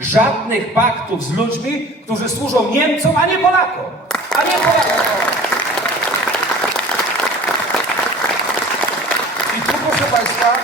Żadnych paktów z ludźmi, którzy służą Niemcom, a nie Polakom. A nie Polakom. I tu, proszę Państwa,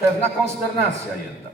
pewna konsternacja jednak.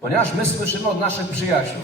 Ponieważ my słyszymy od naszych przyjaciół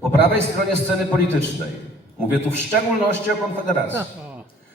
po prawej stronie sceny politycznej, mówię tu w szczególności o Konfederacji,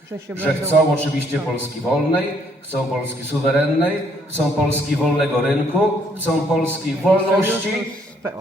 Że się że będą- chcą oczywiście Polski wolnej, chcą Polski suwerennej, chcą Polski wolnego rynku, chcą Polski wolności,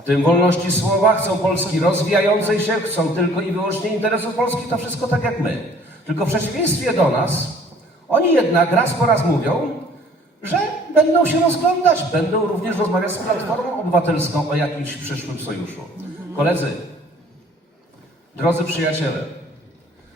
w tym wolności słowa, chcą Polski rozwijającej się, chcą tylko i wyłącznie interesów Polski, to wszystko tak jak my. Tylko w przeciwieństwie do nas, oni jednak raz po raz mówią, że będą się rozglądać, będą również rozmawiać z Platformą Obywatelską o jakimś przyszłym sojuszu. Koledzy, drodzy przyjaciele,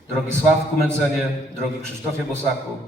Drogi Sławku Mencenie, drogi Krzysztofie Bosaku,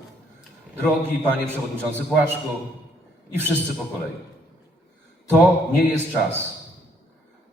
drogi panie przewodniczący Płaczku i wszyscy po kolei. To nie jest czas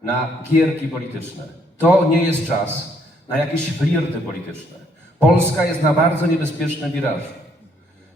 na gierki polityczne. To nie jest czas na jakieś flirty polityczne. Polska jest na bardzo niebezpiecznym wirażu.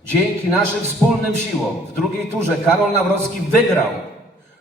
Dzięki naszym wspólnym siłom w drugiej turze Karol Nawrocki wygrał.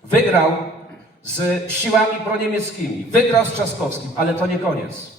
Wygrał z siłami proniemieckimi, wygrał z Trzaskowskim, ale to nie koniec.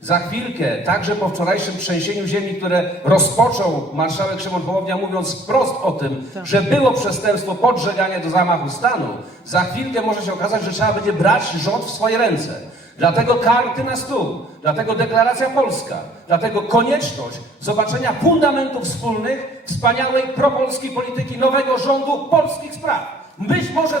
Za chwilkę, także po wczorajszym trzęsieniu ziemi, które rozpoczął marszałek Szymon Hołownia, mówiąc wprost o tym, że było przestępstwo podżegania do zamachu stanu, za chwilkę może się okazać, że trzeba będzie brać rząd w swoje ręce. Dlatego karty na stół, dlatego deklaracja polska, dlatego konieczność zobaczenia fundamentów wspólnych wspaniałej propolskiej polityki nowego rządu polskich spraw. Być może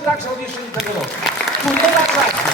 także od jesieni tego roku. Tu nie ma czasu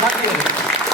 na gierki.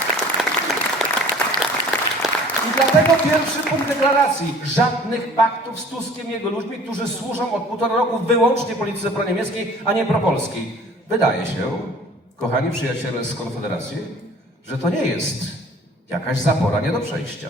Dlatego pierwszy punkt deklaracji. Żadnych paktów z Tuskiem i jego ludźmi, którzy służą od półtora roku wyłącznie polityce proniemieckiej, a nie propolskiej. Wydaje się, kochani przyjaciele z Konfederacji, że to nie jest jakaś zapora nie do przejścia.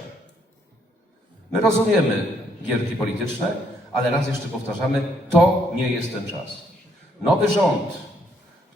My rozumiemy gierki polityczne, ale raz jeszcze powtarzamy, to nie jest ten czas. Nowy rząd,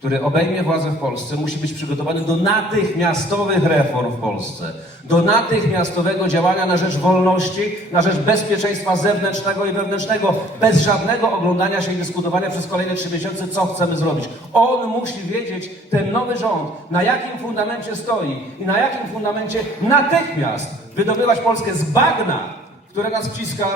który obejmie władzę w Polsce, musi być przygotowany do natychmiastowych reform w Polsce, do natychmiastowego działania na rzecz wolności, na rzecz bezpieczeństwa zewnętrznego i wewnętrznego, bez żadnego oglądania się i dyskutowania przez kolejne trzy miesiące, co chcemy zrobić. On musi wiedzieć, ten nowy rząd, na jakim fundamencie stoi i na jakim fundamencie natychmiast wydobywać Polskę z bagna, które nas wciska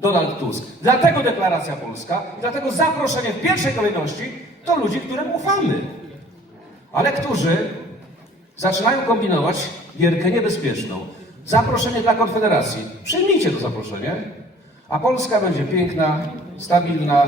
Donald Tusk. Dlatego deklaracja polska, dlatego zaproszenie w pierwszej kolejności do ludzi, którym ufamy, ale którzy zaczynają kombinować gierkę niebezpieczną. Zaproszenie dla Konfederacji. Przyjmijcie to zaproszenie, a Polska będzie piękna, stabilna,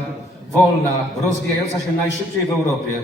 wolna, rozwijająca się najszybciej w Europie,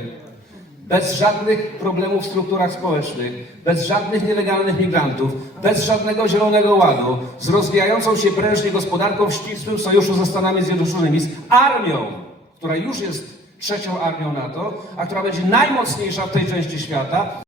bez żadnych problemów w strukturach społecznych, bez żadnych nielegalnych migrantów, bez żadnego zielonego ładu, z rozwijającą się prężnie gospodarką w ścisłym sojuszu ze Stanami Zjednoczonymi, z armią, która już jest trzecią armią NATO, a która będzie najmocniejsza w tej części świata.